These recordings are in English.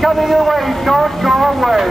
coming your way. Don't go away.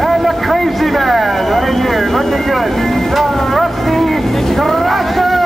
And the crazy man right here, looking good. The Rusty Crusher.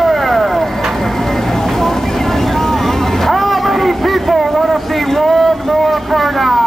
How many people want to see one more burnout?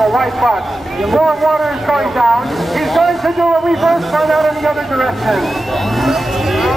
The white bus. More water is going down. He's going to do a reverse run out in the other direction.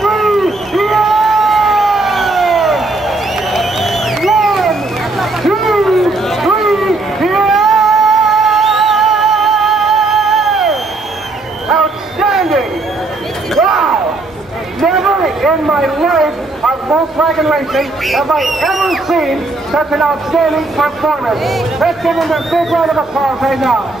in my life of Volkswagen Racing have I ever seen such an outstanding performance. Let's give him a big round of applause right now.